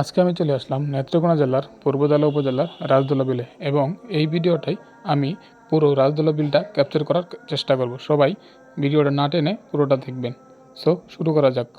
আজকে আমি চলে আসলাম নেত্রকোনা জেলার পূর্বদলা উপজেলার রাজদোলা বিলে এবং এই ভিডিওটাই আমি পুরো রাজদোলা বিলটা ক্যাপচার করার চেষ্টা করব। সবাই ভিডিওটা না টেনে পুরোটা দেখবেন। সো শুরু করা যাক।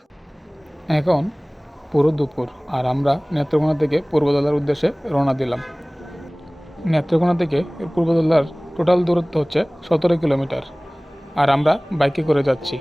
এখন পুরো দুপুর আর আমরা নেত্রকোনা থেকে পূর্বদলার উদ্দেশ্যে রওনা দিলাম। নেত্রকোনা থেকে পূর্বদলার টোটাল দূরত্ব হচ্ছে সতেরো কিলোমিটার। আর আমরা বাইকে করে যাচ্ছি।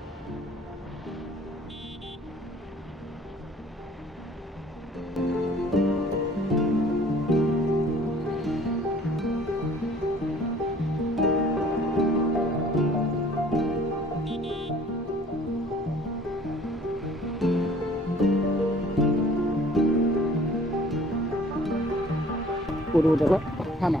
পূর্বদলা। থানা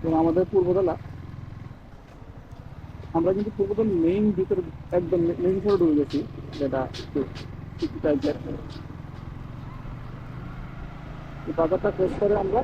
এবং আমাদের পূর্বদলা, আমরা কিন্তু পূর্বদল মেইন ভিতরে একদম মেইন ভিতরে ঢুকে গেছি, যেটা বাজারটা শেষ করে আমরা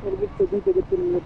সর্বোচ্চ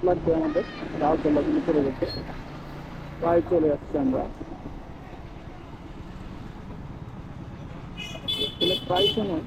লাগবে আমাদের। রাজদোলা কিন্তু চলে যেতে প্রায় চলে আসছি আমরা। প্রায় সময়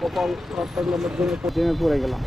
কপাল আমরা জমে জমে পড়ে গেলাম।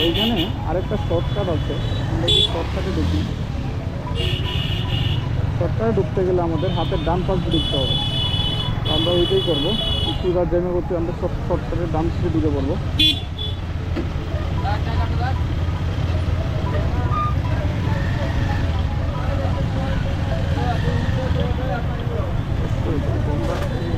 ওইখানে আরেকটা শর্টকাট আছে। আমরা শর্টকাটে ঢুকি। শর্টকাটে ঢুকতে গেলে আমাদের হাতের ডান পাশ ঢুকতে হবে। আমরা ওইটাই করব। রাত জমে করতে আমরা শর্ট শর্টকাটের ডান সাইডে ঢুকে পড়ব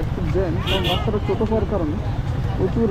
একটু জ্যাম কারণ রাস্তাটা ছোটো হওয়ার কারণে প্রচুর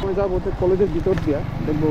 তো যাব হচ্ছে কলেজের ভিতর দিয়া, দেখব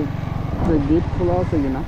যে গেট খোলা আছে কিনা।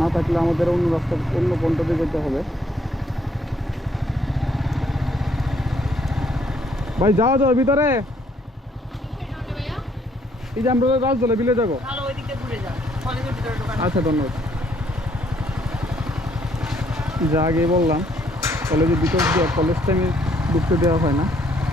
না থাকলে আমাদের অন্য রাস্তা, অন্য পন্থাতে যেতে হবে। ভাই যাওয়া যাও, ভিতরে। এই যে আমরা রাজদলে বিলে যাব। আচ্ছা ধন্যবাদ। যা আগে বললাম কলেজের ভিতর দিয়ে কলেজ টাইমে ঢুকতে দেওয়া হয় না।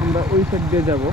আমরা ওই সাইড দিয়ে যাব।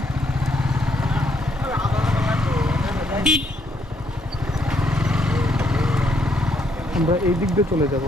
আমরা এই দিক দিয়ে চলে যাব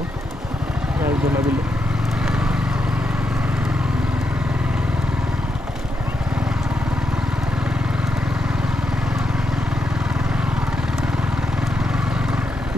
রাজদোলা বিলে।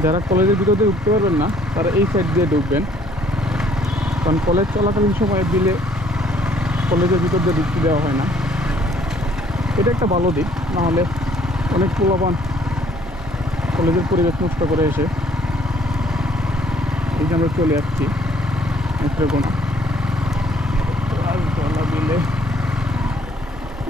যারা কলেজের ভিতর উঠতে পারবেন না, তারা এই সাইড দিয়ে ঢুকবেন। কারণ কলেজ চলাকালীন সময় বিলে কলেজের ভিতর দিয়ে ঢুকতে দেওয়া হয় না। এটা একটা ভালো দিক নাহলে অনেক পোলাপান কলেজের পরিবেশ নষ্ট করে এসে এই আমরা চলে যাচ্ছি নেত্রকোনা।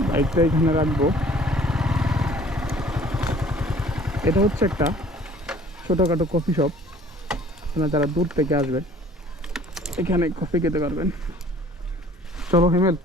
বাইকটা এখানে রাখব। এটা হচ্ছে একটা ছোটোখাটো কফি শপ আপনারা যারা দূর থেকে আসবেন, এখানে কফি খেতে পারবেন। চলো হিমেল।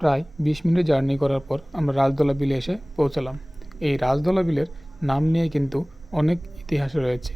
প্রায় বিশ মিনিট জার্নি করার পর আমরা রাজদোলা বিলে এসে পৌঁছালাম। এই রাজদোলা বিলের নাম নিয়ে কিন্তু অনেক ইতিহাস রয়েছে।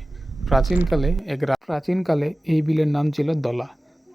প্রাচীনকালে এক প্রাচীনকালে এই বিলের নাম ছিল দলা।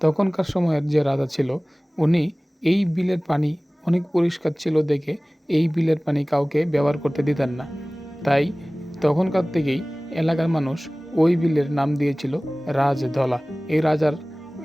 তখনকার সময়ের যে রাজা ছিল, উনি এই বিলের পানি অনেক পরিষ্কার ছিল দেখে এই বিলের পানি কাউকে ব্যবহার করতে দিতেন না। তাই তখনকার থেকেই এলাকার মানুষ ওই বিলের নাম দিয়েছিল রাজদলা এই রাজার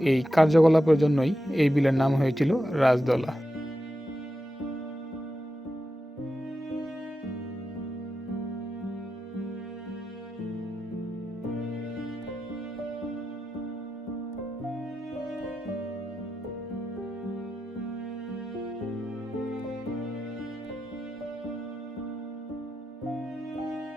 এই কার্যকলাপের জন্যই এই বিলের নাম হয়েছিল রাজদলা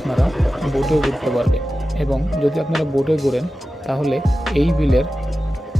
আপনারা বোটেও ঘুরতে পারবেন এবং যদি আপনারা বোটে ঘুরেন, তাহলে এই বিলের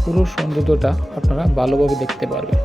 পুরো সৌন্দর্যটা আপনারা ভালোভাবে দেখতে পারবেন।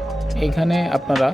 এখানে আপনারা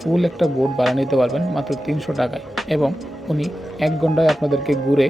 ফুল একটা বোট ভাড়া নিতে পারবেন, মাত্র তিনশো টাকায়। এবং উনি এক ঘন্টায় আপনাদেরকে ঘুরে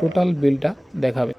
টোটাল বিলটা দেখাবে।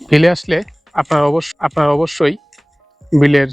বিলে আসলে আপনার অবশ্য আপনার অবশ্যই বিলের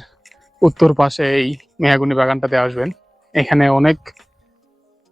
উত্তর পাশে এই মেহাগুনি বাগানটাতে আসবেন। এখানে অনেক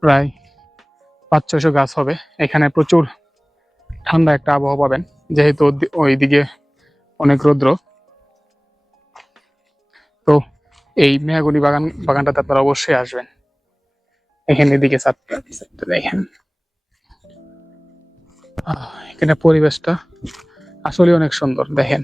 প্রায় পাঁচ ছয়শো গাছ হবে। এখানে প্রচুর ঠান্ডা একটা আবহাওয়া পাবেন। যেহেতু ওইদিকে অনেক রৌদ্র। তো এই মেহাগুনি বাগান বাগানটাতে আপনারা অবশ্যই আসবেন। এখানে এদিকে দেখেন। এখানে পরিবেশটা আসলে অনেক সুন্দর, দেখেন।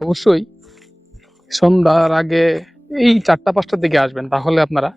অবশ্যই সন্ধ্যার আগে এই চারটা পাঁচটার দিকে আসবেন, তাহলে আপনারা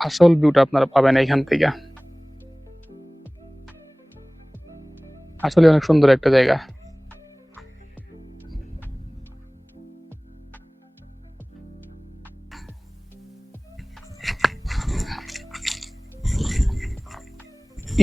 আসল ভিউটা আপনারা পাবেন এইখান থেকে। আসলে অনেক সুন্দর একটা জায়গা।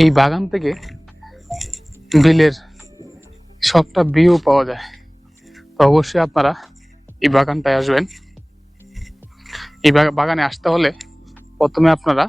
এই বাগান থেকে বিলের সবটা ভিউ পাওয়া যায়। তো অবশ্যই আপনারা এই বাগানটায় আসবেন। এই বাগানে আসতে হলে প্রথমে আপনারা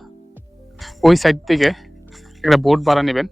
ওই সাইড থেকে একটা বোট ভাড়া নেবেন।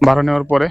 ভাড়া নেওয়ার পরে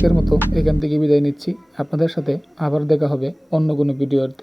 আজকের মতো এখান থেকে বিদায় নিচ্ছি। আপনাদের সাথে আবার দেখা হবে অন্য কোনো ভিডিওতে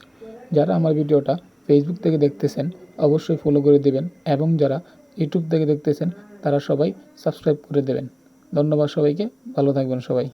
যারা আমার ভিডিওটা ফেসবুক থেকে দেখতেছেন, অবশ্যই ফলো করে দেবেন এবং যারা ইউটিউব থেকে দেখতেছেন, তারা সবাই সাবস্ক্রাইব করে দেবেন। ধন্যবাদ সবাইকে, ভালো থাকবেন সবাই।